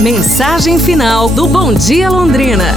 Mensagem final do Bom Dia Londrina.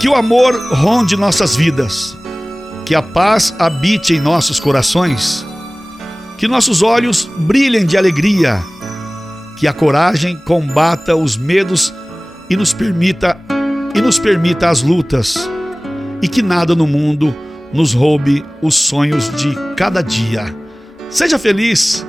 Que o amor ronde nossas vidas, que a paz habite em nossos corações, que nossos olhos brilhem de alegria, que a coragem combata os medos e nos permita e nos permita as lutas, e que nada no mundo nos roube os sonhos de cada dia. Seja feliz.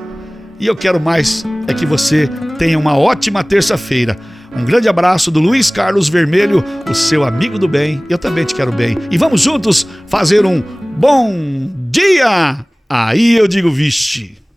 E eu quero mais é que você tenha uma ótima terça-feira. Um grande abraço do Luiz Carlos Vermelho, o seu amigo do bem. Eu também te quero bem. E vamos juntos fazer um bom dia. Aí eu digo vixe.